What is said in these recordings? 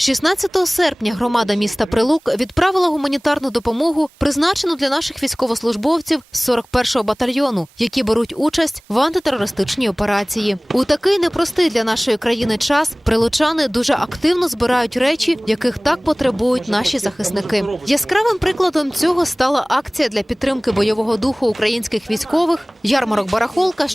16 серпня громада міста Прилук відправила гуманітарну допомогу, призначену для наших військовослужбовців з 41-го батальйону, які беруть участь в антитерористичній операції. У такий непростий для нашої країни час прилучани дуже активно збирають речі, яких так потребують наші захисники. Яскравим прикладом цього стала акція для підтримки бойового духу українських військових ярмарок барахолка з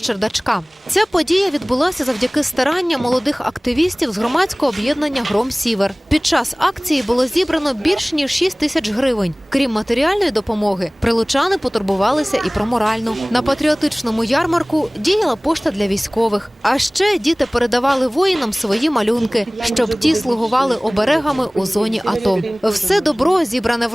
чердачка. Ця подія відбулася завдяки старанням молодих активістів з громадського об'єднання Гром Сівер. Під час акції було зібрано більш ніж 6 тисяч гривень. Крім матеріальної допомоги, прилучани потурбувалися і про моральну. На патріотичному ярмарку діяла пошта для військових. А ще діти передавали воїнам свої малюнки, щоб ті слугували оберегами у зоні АТО. Все добро, зібране в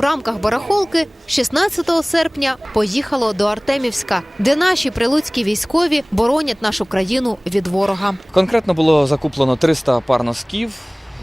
рамках барахолки, 16 серпня поїхало до Артемівська, де наші прилуцькі військові боронять нашу країну від ворога. Конкретно було закуплено 300 пар носків,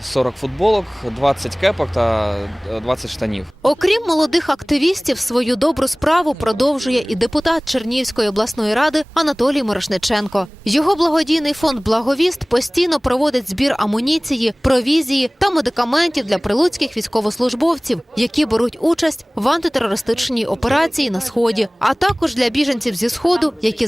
40 футболок, 20 кепок та е, 20 штанів. Окрім молодих активістів, свою добру справу продовжує і депутат Чернігівської обласної ради Анатолій Мирошниченко. Його благодійний фонд Благовіст постійно проводить збір амуніції, провізії та медикаментів для прилуцьких військовослужбовців, які беруть участь в антитерористичній операції на сході, а також для біженців зі сходу, які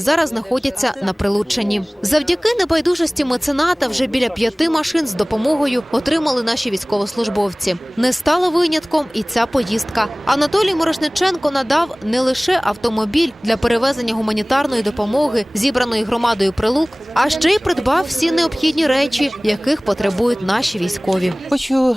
зараз знаходяться на Прилуччині. Завдяки небайдужості мецената вже біля п'яти машин з допомогою отримали наші військовослужбовці. Не стала винятком і ця поїздка. Анатолій Морошниченко надав не лише автомобіль для перевезення гуманітарної допомоги, зібраної громадою прилук, а ще й придбав всі необхідні речі, яких потребують наші військові. Хочу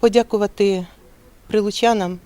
подякувати прилучанам,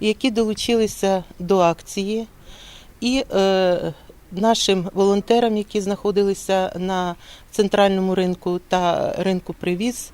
які долучилися до акції, і е, нашим волонтерам, які знаходилися на центральному ринку та ринку привіз,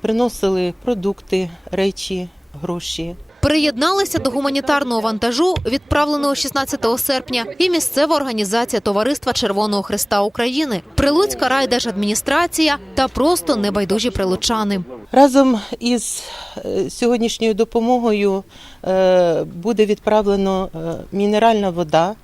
приносили продукти, речі, гроші. Приєдналися до гуманітарного вантажу, відправленого 16 серпня, і місцева організація Товариства Червоного Христа України, Прилуцька райдержадміністрація та просто небайдужі прилучани. Разом із е, сьогоднішньою допомогою е, буде відправлено е, мінеральна вода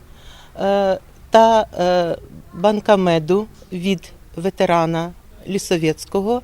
е, та е, банка меду від ветерана Лісовецького,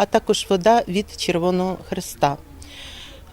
а також вода від Червоного Христа.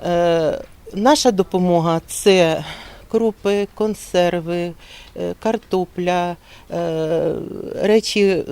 Е, Наша допомога це крупи, консерви, е, картопля, е, речі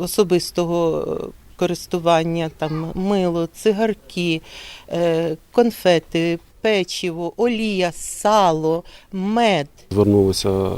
особистого користування, там мило, цигарки, конфети, печиво, олія, сало, мед. Звернулися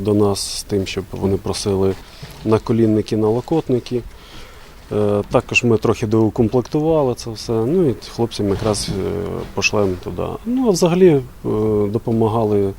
до нас з тим, щоб вони просили наколінники, налокотники. Е, Також ми трохи доукомплектували це все. Ну і хлопцям якраз е, пошлемо туди. Ну а взагалі е, допомагали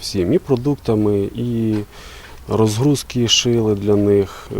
всім і продуктами, і розгрузки шили для них. Е,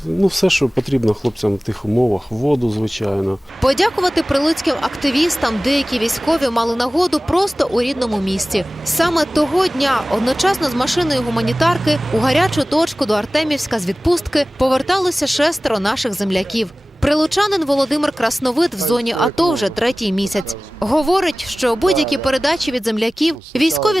Ну, все, що потрібно хлопцям в тих умовах, воду, звичайно. Подякувати прилуцьким активістам деякі військові мали нагоду просто у рідному місті. Саме того дня одночасно з машиною гуманітарки у гарячу точку до Артемівська з відпустки поверталося шестеро наших земляків. Прилучанин Володимир Красновид в зоні АТО вже третій місяць. Говорить, що будь-які передачі від земляків військові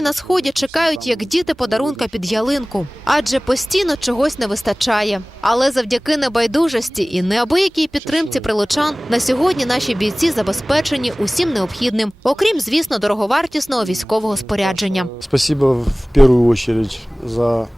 на сході чекають як діти подарунка під ялинку, адже постійно чогось не вистачає. Але завдяки небайдужості і неабиякій підтримці прилучан на сьогодні наші бійці забезпечені усім необхідним, окрім звісно дороговартісного військового спорядження. Спасибо в першу очередь за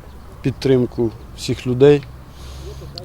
підтримку всіх людей,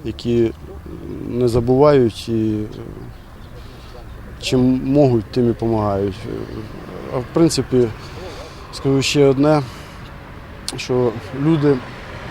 які не забувають і е, чим можуть, тим і допомагають. А в принципі, скажу ще одне, що люди,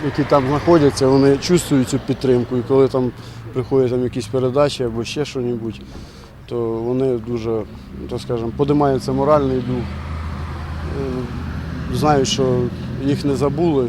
які там знаходяться, вони чувствують цю підтримку. І коли там приходять там якісь передачі або ще щось, то вони дуже, так скажемо, подимається моральний дух. Е, Знають, що їх не забули.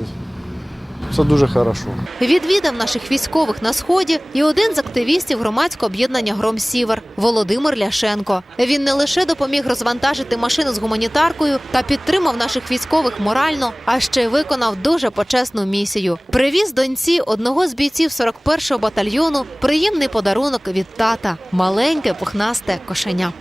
Це дуже хорошо. Відвідав наших військових на сході і один з активістів громадського об'єднання Гром Сівер Володимир Ляшенко. Він не лише допоміг розвантажити машину з гуманітаркою та підтримав наших військових морально, а ще виконав дуже почесну місію. Привіз доньці одного з бійців 41-го батальйону приємний подарунок від тата маленьке пухнасте кошеня.